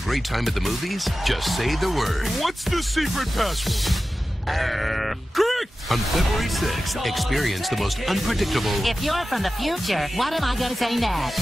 a great time at the movies? Just say the word. What's the secret password? Uh, Correct! On February 6th, experience the most unpredictable, If you're from the future, what am I going to say next?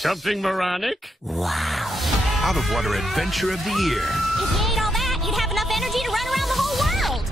Something moronic? Wow. out of water adventure of the year. If you ate all that, you'd have enough energy to run around the whole world.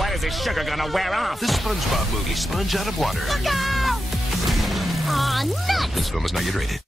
When is this sugar gonna wear off? The SpongeBob movie, Sponge Out of Water. Look out! Aw, nuts! This film is not yet rated.